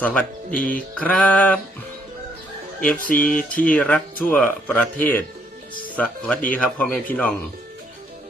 สวัสดีครับ FC ที่รักทั่วประเทศ สวัสดีครับพ่อแม่พี่น้อง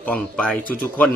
ป้องไปทุกๆคน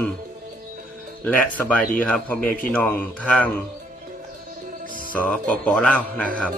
และสบายดีครับพ่อแม่พี่น้องทางสปปลาวนะครับ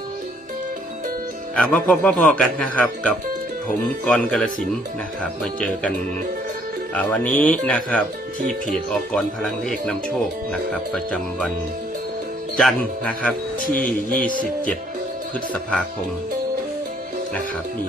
อามาพบมาพอกันนะครับ กับผมกรกาลสินนะครับ มาเจอกันวันนี้นะครับที่เพจออกกรพลังเลขนำโชคนะครับ ประจำวัน จันทร์นะครับที่ 27 พฤษภาคมนะครับ มี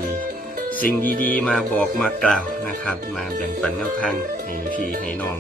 สิ่งดีๆ มาบอกมากล่าวนะครับ มาแบ่งปันแนวทางให้พี่ให้น้อง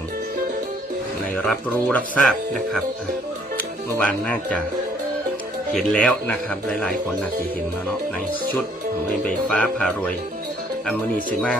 ในรับรู้รับทราบนะครับเมื่อวานน่าจะเห็นแล้วนะครับ หลายๆคนน่าจะเห็นแล้วเนาะในชุดไม่ใบฟ้าพารวยอัมมนีซิมา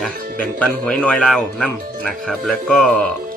นะแบ่งปันหวยน้อยเราน้ำนะครับ แล้วก็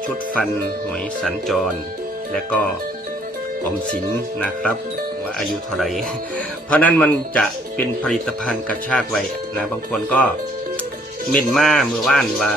ชุดฟันหวยสัญจร และก็อมสินนะครับว่าอายุเท่าไหร่ เพราะนั้นมันจะเป็นผลิตภัณฑ์กระชากไว้นะบางคนก็เม่นมาเมื่อว่านว่า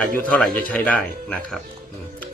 อายุเท่าไหร่จะใช้ได้นะครับ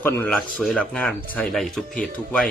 คนหลักสวยหลักงามใช้ได้ทุกเพศทุกวัย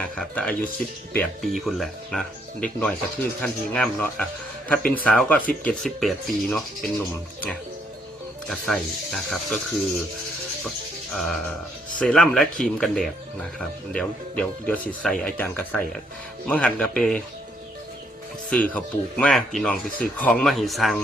นะครับ แต่อายุ18ปีคุณแหละนะเด็กหน่อยก็คือท่านทีงามเนาะอะถ้าเป็นสาวก็17 18ปีเนาะเป็นหนุ่มเนี่ยก็ใส่นะครับก็คือ เซรั่มและครีมกันแดดนะครับ เดี๋ยวเดี๋ยวเดี๋ยวสิใส่อาจารย์ก็ใส่มังหันก็ไปซื้อเขาปลูกมากพี่น้องไปซื้อของมาห้สั่ง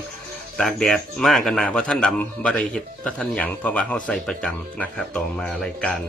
ตากแดดมากกันหนาว่าท่านดำบริเฮ็ดว่าท่านหยังเพราะว่าเขาใส่ประจำนะครับ ต่อมารายการ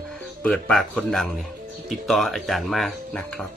เปิดปากคนดังเนี่ยติดต่ออาจารย์มานะครับ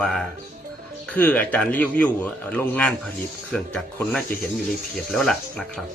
ว่าคืออาจารย์รีวิวโรงงานผลิตเครื่องจักรคนน่าจะเห็นอยู่ในเพจแล้วล่ะนะครับ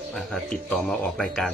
ติดต่อมาออกรายการ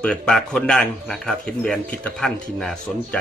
เปิดปากคนดังนะครับ เห็นแบรนด์ผลิตภัณฑ์ที่น่าสนใจ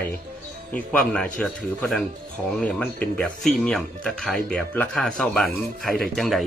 มีความน่าเชื่อถือเพราะนั้นของเนี่ยมันเป็นแบบฟรีเมียมจะขายแบบราคาเศร้าบานขายได้จังได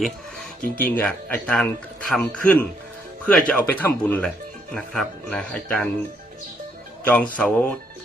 จริงๆอะอาจารย์ทำขึ้น เพื่อจะเอาไปทำบุญแหละนะครับนะอาจารย์จองเสา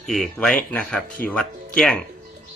เอกไว้นะครับ ที่วัดแจ้ง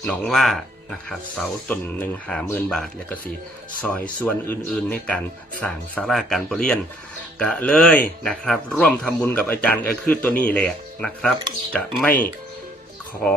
หนองว่านะครับเสาต้นหนึ่งหาหมื่นบาท แล้วก็สีซอยส่วนอื่นๆ ในการสร้างสาราการประเรียนกะเลยนะครับ ร่วมทำบุญกับอาจารย์ก็คือตัวนี้แหละนะครับ จะไม่ขอ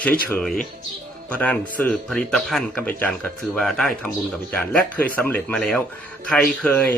เฉยๆเพราะนั้นซื้อผลิตภัณฑ์กับอาจารย์ก็ถือว่าได้ทำบุญกับอาจารย์ และเคยสำเร็จมาแล้ว ใครเคย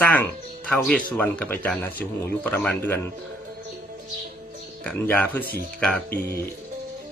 สร้างท้าวเวสสุวรรณกับอาจารย์นะสิหูอยู่ประมาณเดือน กันยาพฤศจิกาปี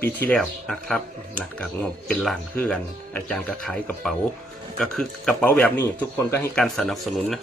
ปีที่แล้วนะครับนักกับงบเป็นล้านคือกัน อาจารย์ก็ขายกระเป๋า ก็คือกระเป๋าแบบนี้ ทุกคนก็ให้การสนับสนุนนะ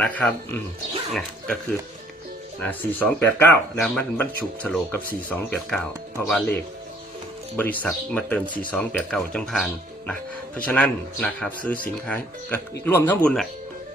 นะครับอืมนะก็คือนะ4289นะมันมันฉุกฉลกกับ4289เพราะว่าเลขบริษัทมาเติม 4289 จังผ่านนะ เพราะฉะนั้นนะครับซื้อสินค้าก็ร่วมทั้งบุญน่ะ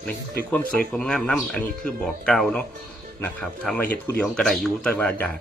ในในความสวยความงามน้ำอันนี้คือบอกเก่าเนาะนะครับทำมาเห็ดผู้เดียวก็ได้อยู่แต่ว่าอยาก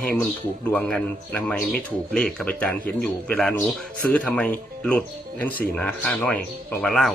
ให้มันถูกดวงกันทำไมไม่ถูกเลขกับอาจารย์เห็นอยู่ เวลาหนูซื้อทำไมหลุดทั้งสี่นะห้าน้อยปว่าเล่า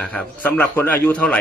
นะครับสำหรับคนอายุเท่าไหร่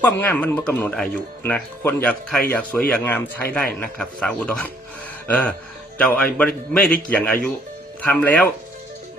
ความงามมันไม่กำหนดอายุนะคนอยากใครอยากสวยอยากงามใช้ได้นะครับ สาวอุดรเออ เจ้าไอ้ไม่ได้เกี่ยงอายุทำแล้ว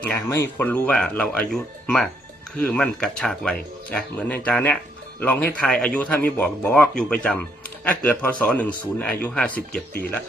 ไงไม่คนรู้ว่าเราอายุมากคือมันกระชากไวนะเหมือนในจานเนี้ยลองให้ทายอายุถ้าไม่บอกบอกอยู่ประจำ ถ้าเกิดพศหนึ่งศูนย์อายุห้าสิบเจ็ดปีแล้ว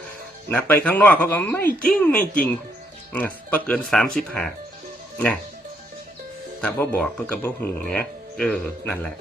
นะไปข้างนอกเขาก็ไม่จริงไม่จริงนะพอเกินสามสิบห้านะแต่พ่อบอกเพื่อกับพ่อหูเนี่ยเออ นั่นแหละ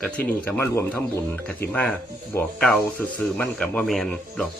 กับที่นี่กับมารวมทั้งบุญกับที่มาบอกเก่าสื่อๆมันกับว่าแมนดอก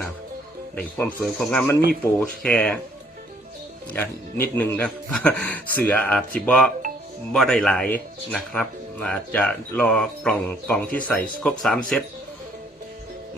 นะในความสวยความงามมันมีโปรแค่อย่างนิดนึงนะเสืออาจสิบ่บ่ได้หลายนะครับ อาจจะรอกล่องกล่องที่ใส่ครบสามเซต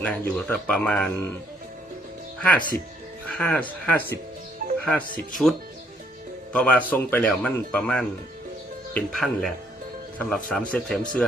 นะอยู่ประมาณห้าสิบห้าห้าสิบห้าสิบชุด เพราะว่าทรงไปแล้วมันประมาณเป็นพันแหละสำหรับสามเซตแถมเสื้อ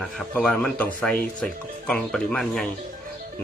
นะครับ เพราะว่ามันต้องใส่ใส่กล่องปริมาณใหญ่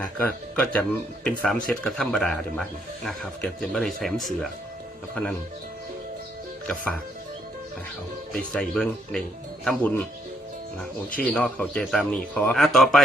นะก็ก็จะเป็นสามเซตก็ธรรมดาเดี๋ยวมันนะครับแกจะไม่ได้แถมเสื้อเพราะนั้นก็ฝากนะเอาไปใส่เบิ้องในทำบุญนะโอชีเนาะเขาใจตามนี้ขออะต่อไป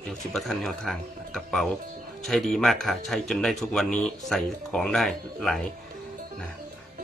เดี๋ยวสิบท่านแนวทางกระเป๋าใช้ดีมากค่ะ ใช้จนได้ทุกวันนี้ใส่ของได้หลายนะ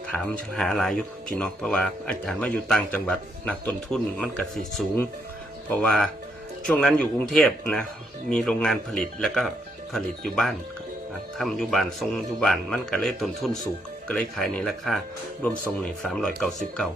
ถามหาหลายยุพี่น้องเพราะว่าอาจารย์มาอยู่ต่างจังหวัดนะต้นทุนมันกระสิสูง เพราะว่าช่วงนั้นอยู่กรุงเทพนะมีโรงงานผลิตแล้วก็ผลิตอยู่บ้านทำอยู่บ้านทรงอยู่บ้านมันก็เลยต้นทุนสูงก็เลยขายในราคารวมทรงเนี่ยสามร้อยเก้าสิบเก้า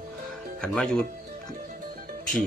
ขันมาอยู่พี่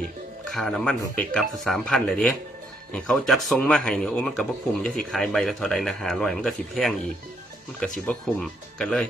ค่าน้ำมันของเปกับสามพันเลยเด้ ให้เขาจัดทรงมาให้เนี่ยโอ้มันก็บ่คุ้มจะสิขายใบละเท่าใดนะหาร้อยมันก็สิแพงอีก มันก็สิบ่คุ้มก็เลย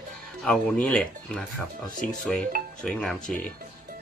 เอานี้แหละนะครับ เอาสิ่งสวยสวยงามเฉ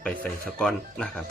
ไปใส่สะก้อนนะครับ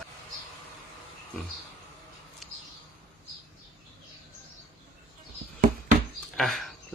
อะ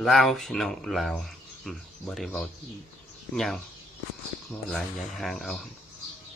ลาวพี่น้องลาวอืมบ่ได้เว้ายาวบ่หลายยายห่างเอา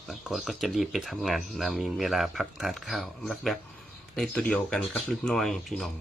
บางคนก็จะรีบไปทำงานนะมีเวลาพักทานข้าวแบบแบบๆ ได้ตัวเดียวกันครับลึกน้อยพี่น้อง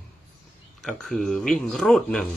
ก็คือวิ่งรูดหนึ่ง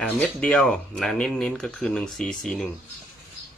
อ่าเม็ดเดียวนะเน้นๆก็คือหนึ่งสี่สี่หนึ่ง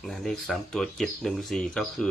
นะเลขสามตัวเจ็ดหนึ่งสี่ก็คือ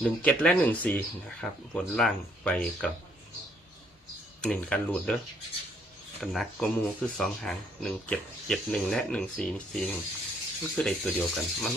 หนึ่งเจ็ดและหนึ่งสี่นะครับบนล่างไปกับหนึ่งการหลุดเด้อตนักก็มูคือสองหางหนึ่งเจ็ดเจ็ดหนึ่งและหนึ่งสี่สี่หนึ่งก็คือได้ตัวเดียวกัน มัน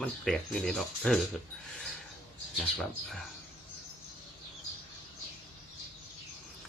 มันแปลกอยู่ในดอกเออนะครับ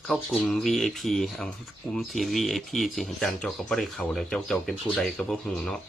เข้ากลุ่ม VIP เอากลุ่มที่ VIP ที่อาจารย์เจ้าก็บ่ได้เข้าแล้วเจ้าเจ้าเป็นผู้ใดก็บ่ฮู้เนาะ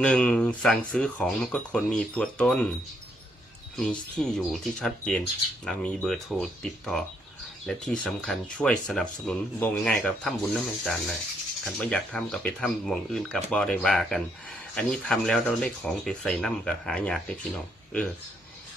หนึ่งสั่งซื้อของมันก็คนมีตัวต้น มีที่อยู่ที่ชัดเจนนะมีเบอร์โทรติดต่อ และที่สำคัญช่วยสนับสนุนบงง่ายๆกับทำบุญน้ำอาจารย์เลยคันว่าอยากทำกับไปทำหมองอื่นกับบ่ได้ว่ากัน อันนี้ทำแล้วเราได้ของไปใส่น้ำกับหายากได้พี่น้องเออ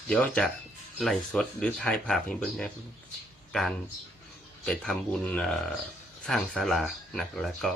เดี๋ยวจะไล่สดหรือถ่ายภาพให้เบิ่งในการ ไปทำบุญสร้างศาลานะแล้วก็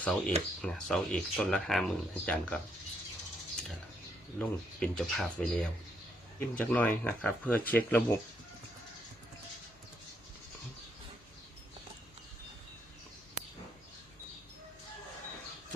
เสาเอกนะเสาเอกต้นละห้าหมื่นอาจารย์ก็ลงเป็นเจ้าภาพไว้แล้วยิ้มจักหน่อยนะครับ เพื่อเช็คระบบ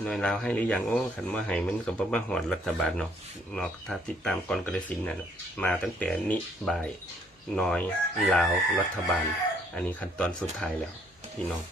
หน่วยลาวให้หรือยังโอ้ขันมาให้มันกับมาหอดรัฐบาลเนาะเนาะถ้าติดตามก่อนกระสินธุ์น่ะมาตั้งแต่นิบายน้อยลาวรัฐบาล อันนี้ขั้นตอนสุดท้ายแล้วพี่น้อง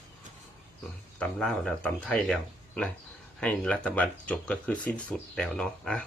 ตำเล่าแล้วตำไทยแล้วนะให้รัฐบาลจบก็คือสิ้นสุดแล้วเนาะอะ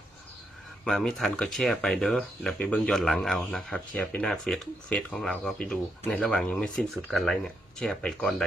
มาไม่ทันก็แชร์ไปเด้อแล้วไปเบิ่งย้อนหลังเอานะครับแชร์ไปหน้าเฟซเฟซของเราก็ไปดู ในระหว่างยังไม่สิ้นสุดการไลฟ์เนี่ยแชร์ไปก่อนใด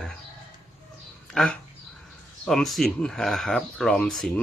นะอะออมสินนะครับรอมสิน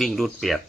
วิ่งรูดเปียด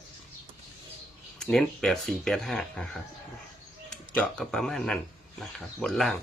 เน้นแปดสี่แปดห้านะครับ เจาะก็ประมาณนั้นนะครับ บนล่าง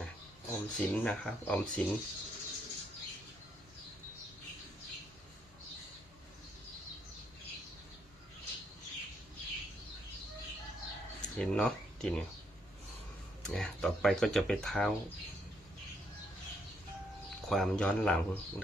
นะออมสินนะครับออมสินเห็นเนาะทีนี้นี่ยต่อไปก็จะไปเท้า ความย้อนหลัง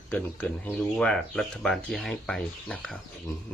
เกินเกินๆให้รู้ว่ารัฐบาลที่ให้ไปนะครับ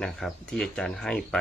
นะครับ ที่อาจารย์ให้ไป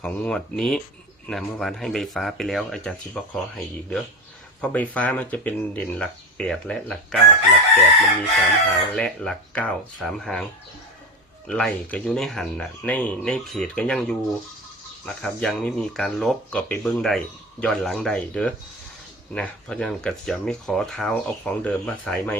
ของงวดนี้นะเมื่อวานให้ใบฟ้าไปแล้ว อาจารย์ชิบขอให้อีกเด้อเพราะใบฟ้ามันจะเป็นเด่นหลักแปดและหลักเก้าหลักแปดมันมีสามหางและหลักเก้าสามหางไล่ก็อยู่ในหันนะในในเพจก็ยังอยู่นะครับ ยังไม่มีการลบก็ไปเบิ้งได้ย้อนหลังได้เด้อนะเพราะฉะนั้นก็จะไม่ขอเท้าเอาของเดิมมาสายไหม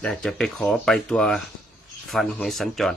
แต่จะไปขอไปตัวฟันหวยสัญจร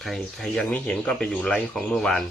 ใครใครยังไม่เห็นก็ไปอยู่ไลฟ์ของเมื่อวาน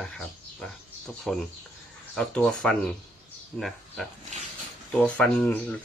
นะครับนะทุกคน เอาตัวฟันนะนะตัวฟัน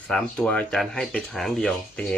สามตัวอาจารย์ให้ไปหางเดียวแต่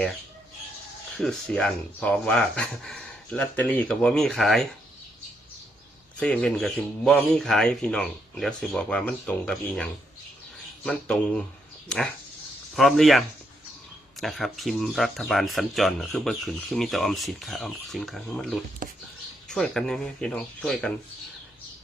คือเสียนเพราะว่าลอตเตอรี่กับบ่มีขายเซเว่นกับสิบ่มีขายพี่น้อง เดี๋ยวสิบอกว่ามันตรงกับอีหยัง มันตรงนะพร้อมหรือยังนะครับพิมพ์รัฐบาลสัญจรคือเบอร์ขึ้นคือมีแต่ออมสินค้าออมสินค้าคือมันหลุด ช่วยกันได้ไหมพี่น้องช่วยกัน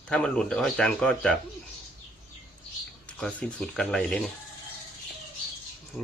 ถ้ามันหลุดเดี๋ยวอาจารย์ก็จะก็สิ้นสุดกันไรเลยเนี่ย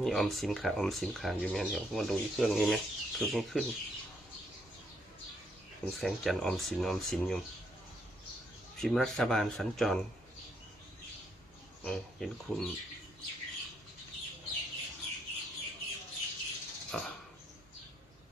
นี่ออมสินค้าออมสินค้าอยู่ไหมเดี๋ยวมาดูอีกเครื่องนี้ไหมคือไม่ขึ้นเป็นแสงจันทร์ออมสินออมสินอยู่พิมพ์รัฐบาลสัญจร เห็นคุณอะ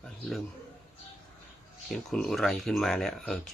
อะลืมเห็นคุณอุไรขึ้นมาแล้ว โอเค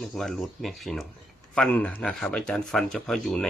นึกว่าหลุดเนี่ยพี่น้อง ฟันนะครับ อาจารย์ฟันเฉพาะอยู่ใน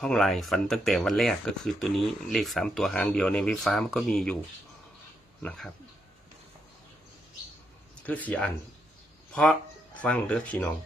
ห้องลายฟันตั้งแต่วันแรกก็คือตัวนี้เลขสามตัวหางเดียวในไฟฟ้ามันก็มีอยู่นะครับ คือสีอัน เพราะฟังเด้อพี่น้อง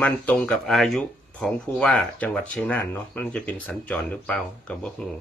มันตรงกับอายุ ของผู้ว่าจังหวัดชัยนาทเนาะมันจะเป็นสัญจรหรือเปล่ากับบ่ฮู้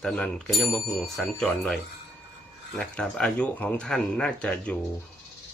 แต่นั้นก็ยังบ่ฮู้สัญจรหน่อยนะครับ อายุของท่านน่าจะอยู่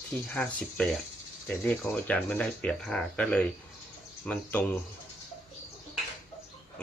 ที่ห้าสิบแปดแต่เลขของอาจารย์มันได้เปียดห้าก็เลยมันตรง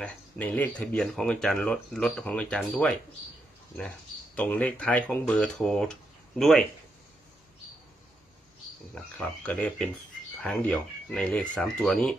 นะในเลขทะเบียนของอาจารย์รถรถของอาจารย์ด้วยนะตรงเลขท้ายของเบอร์โทรด้วยนะครับก็เลยเป็นหางเดียวในเลขสามตัวนี้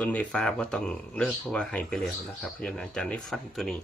ส่วนเมฟ้าว่าต้องเลิกเพราะว่าให้ไปแล้วนะครับ เพราะฉะนั้นอาจารย์ได้ฟันตัวนี้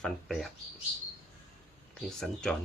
ฟันแปดคือสัญจร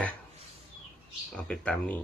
นะเอาไปตามนี้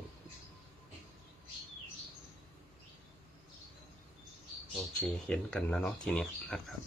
โอเค เห็นกันแล้วเนาะทีเนี้ยนะครับ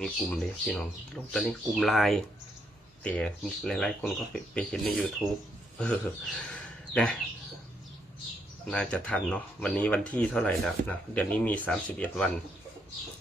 มีกลุ่มเลยพี่น้องลงตอนนี้กลุ่มไลน์แต่หลายๆคนก็ไปไปเห็นใน YouTube เออนะ น่าจะทันเนาะวันนี้วันที่เท่าไหร่แล้วนะเดี๋ยวนี้มีสามสิบเอ็ดวัน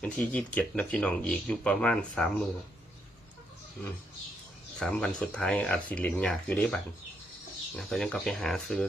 วันที่ยี่สิบเจ็ดนะพี่น้องอีกอยู่ประมาณสามมือสามวันสุดท้ายอาจสิเหลินยากอยู่ได้บัตรนะเพราะฉะนั้นก็ไปหาซื้อ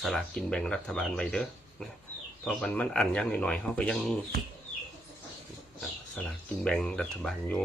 สลากกินแบ่งรัฐบาลไว้เด้อนะเพราะมันมันอันยังหน่อยๆเขาก็ยังนี่สลากกินแบ่งรัฐบาลอยู่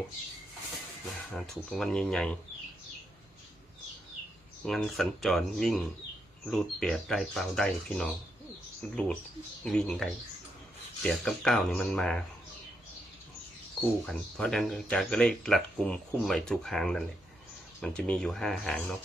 นะถูกรางวันใหญ่ๆงั้นสัญจรวิ่งรูดเปียดได้เปล่าได้พี่น้อง รูดวิ่งได้เปียดกับเก้านี่มันมาคู่กัน เพราะนั้นอาจารย์ก็เลยหลัดกลุ่มคุ้มไว้ทุกหางนั่นแหละมันจะมีอยู่ห้าหางเนาะ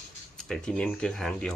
แต่ที่เน้นคือหางเดียว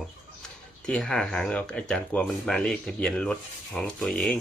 ที่ห้าหางเราอาจารย์กลัวมันมาเลขทะเบียนรถของตัวเอง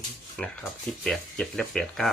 นะครับ ที่แปดเจ็ดและแปดเก้า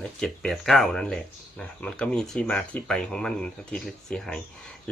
นะเจ็ดแปดเก้านั่นแหละนะมันก็มีที่มาที่ไปของมันที่เสียหาย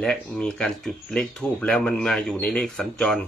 และมีการจุดเลขทูบแล้วมันมาอยู่ในเลขสัญจร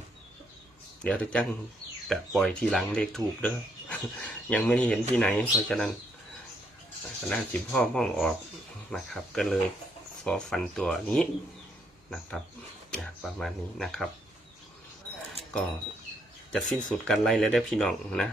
เดี๋ยวจะจ้าง แต่ปล่อยทีหลังเลขทูบเด้อ ยังไม่ได้เห็นที่ไหน เพราะฉะนั้นคณะจิบพ่อมองออกนะครับ ก็เลยขอฟันตัวนี้นะครับประมาณนี้นะครับ ก็จะสิ้นสุดการไล่แล้วได้พี่น้องนะ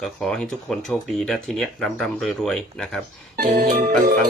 ก็ขอให้ทุกคนโชคดีนะทีเนี้ยร่ำร่ำรวยๆนะครับเฮงเฮงปังปัง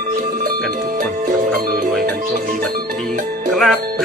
ๆกันทุกคนร่ำร่ำรวยๆกันโชคดีวัสดีครับ